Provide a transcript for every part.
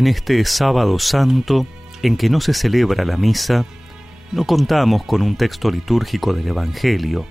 En este sábado santo, en que no se celebra la misa, no contamos con un texto litúrgico del Evangelio.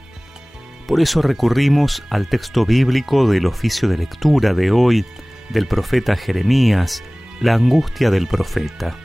Por eso recurrimos al texto bíblico del oficio de lectura de hoy del profeta Jeremías, la angustia del profeta.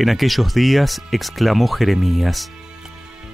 En aquellos días exclamó Jeremías,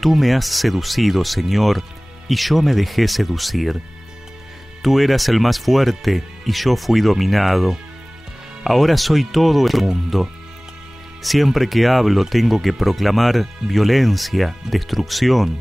Tú me has seducido, Señor, y yo me dejé seducir. Tú eras el más fuerte, y yo fui dominado. Ahora soy todo el mundo. Siempre que hablo tengo que proclamar violencia, destrucción.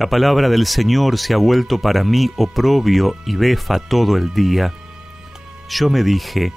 La palabra del Señor se ha vuelto para mí oprobio y befa todo el día. Yo me dije,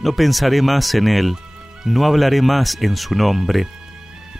no pensaré más en él, no hablaré más en su nombre,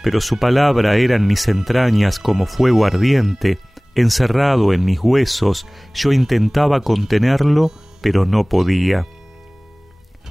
pero su palabra era en mis entrañas como fuego ardiente, encerrado en mis huesos, yo intentaba contenerlo, pero no podía.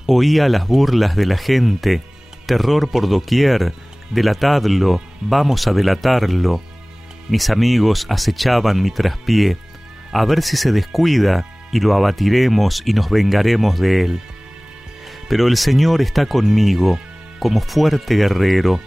Oía las burlas de la gente, terror por doquier, delatadlo, vamos a delatarlo. Mis amigos acechaban mi traspié, a ver si se descuida, y lo abatiremos y nos vengaremos de él. Pero el Señor está conmigo, como fuerte guerrero.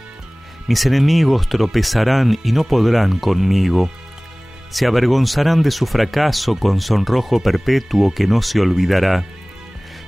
Mis enemigos tropezarán y no podrán conmigo. Se avergonzarán de su fracaso con sonrojo perpetuo que no se olvidará.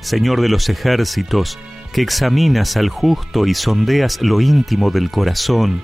Señor de los ejércitos, que examinas al justo y sondeas lo íntimo del corazón,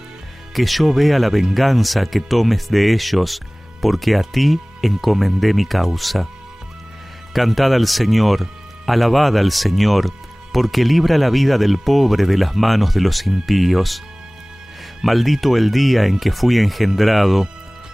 que yo vea la venganza que tomes de ellos, porque a ti encomendé mi causa. Cantad al Señor, alabad al Señor, porque libra la vida del pobre de las manos de los impíos. Maldito el día en que fui engendrado,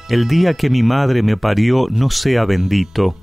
el día que mi madre me parió no sea bendito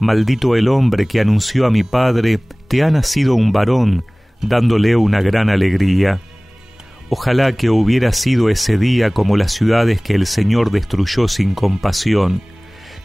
Maldito el hombre que anunció a mi padre, te ha nacido un varón, dándole una gran alegría. Ojalá que hubiera sido ese día como las ciudades que el Señor destruyó sin compasión,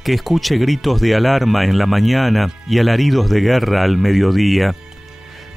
que escuche gritos de alarma en la mañana y alaridos de guerra al mediodía.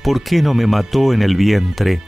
¿Por qué no me mató en el vientre?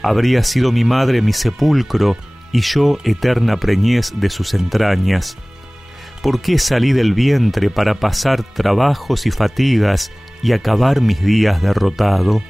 Habría sido mi madre mi sepulcro y yo eterna preñez de sus entrañas. ¿Por qué salí del vientre para pasar trabajos y fatigas y acabar mis días derrotado?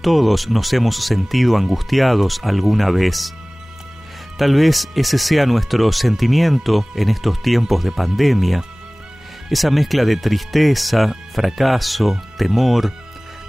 Todos nos hemos sentido angustiados alguna vez. Tal vez ese sea nuestro sentimiento en estos tiempos de pandemia. Esa mezcla de tristeza, fracaso, temor,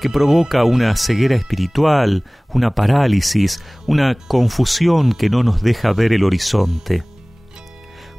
que provoca una ceguera espiritual, una parálisis, una confusión que no nos deja ver el horizonte.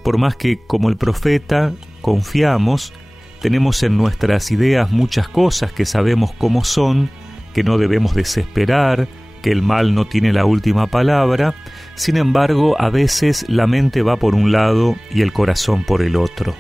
Por más que, como el profeta, confiamos, tenemos en nuestras ideas muchas cosas que sabemos cómo son, que no debemos desesperar, que el mal no tiene la última palabra, sin embargo a veces la mente va por un lado y el corazón por el otro.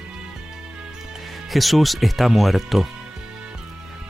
Jesús está muerto,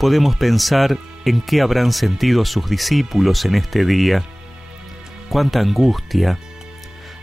podemos pensar en qué habrán sentido sus discípulos en este día. Cuánta angustia.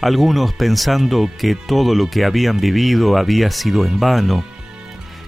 Algunos pensando que todo lo que habían vivido había sido en vano,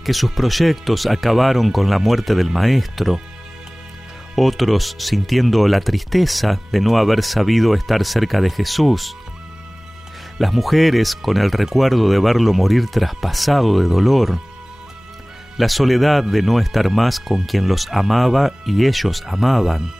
que sus proyectos acabaron con la muerte del Maestro. Otros sintiendo la tristeza de no haber sabido estar cerca de Jesús. Las mujeres con el recuerdo de verlo morir traspasado de dolor la soledad de no estar más con quien los amaba y ellos amaban.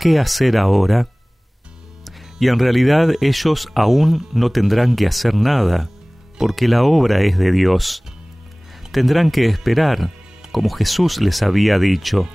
¿Qué hacer ahora? Y en realidad ellos aún no tendrán que hacer nada, porque la obra es de Dios. Tendrán que esperar, como Jesús les había dicho.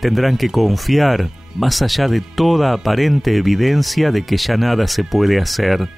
Tendrán que confiar más allá de toda aparente evidencia de que ya nada se puede hacer.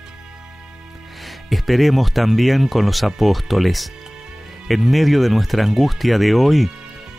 Esperemos también con los apóstoles, en medio de nuestra angustia de hoy,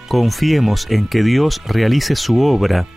confiemos en que Dios realice su obra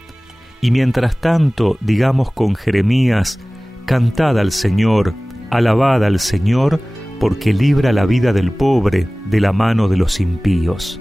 y mientras tanto digamos con Jeremías, cantad al Señor, alabad al Señor, porque libra la vida del pobre de la mano de los impíos.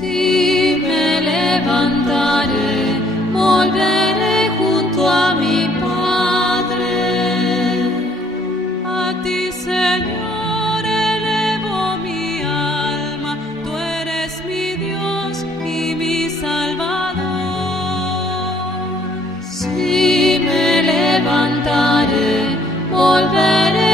me levantaré, volveré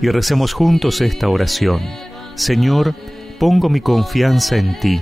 Y recemos juntos esta oración. Señor, pongo mi confianza en ti.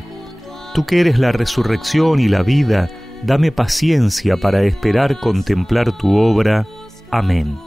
Tú que eres la resurrección y la vida, dame paciencia para esperar contemplar tu obra. Amén.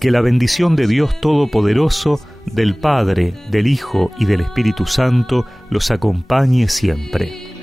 Que la bendición de Dios Todopoderoso, del Padre, del Hijo y del Espíritu Santo los acompañe siempre.